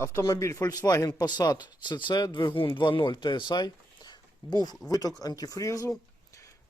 Автомобіль Volkswagen Passat CC, двигун 2.0 TSI. Був виток антифрізу.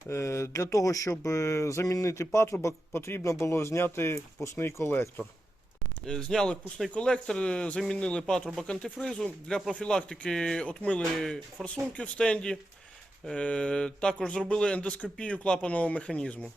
Е, Для того, щоб е, замінити патрубок, потрібно було зняти впускний колектор. Е, Зняли впускний колектор, замінили патрубок антифризу. Для профілактики отмили форсунки в стенді. Також зробили ендоскопію клапаного механізму.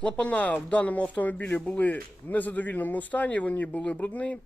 Клапана в даному автомобілі були в незадовільному стані, вони були брудні,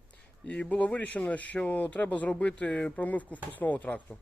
і було вирішено, що треба зробити промивку впускного тракту.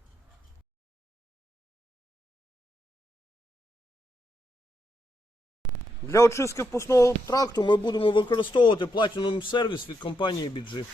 Для очистки впускного тракту ми будемо використовувати Platinum сервіс від компанії BG.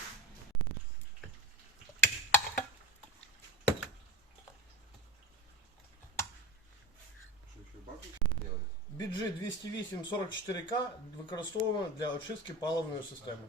BG 208 44К використовуємо для очистки паливної системи.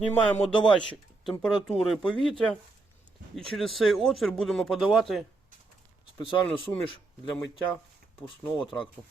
Знімаємо давач температури повітря і через цей отвір будемо подавати спеціальну суміш для миття впускного тракту.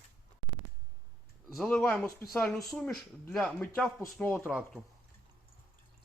Заливаємо спеціальну суміш для миття впускного тракту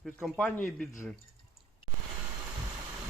від компанії BG.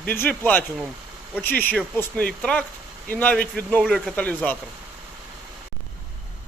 BG Platinum очищує впускний тракт і навіть відновлює каталізатор.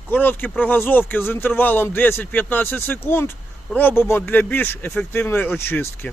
Короткі прогазовки з інтервалом 10-15 секунд робимо для більш ефективної очистки.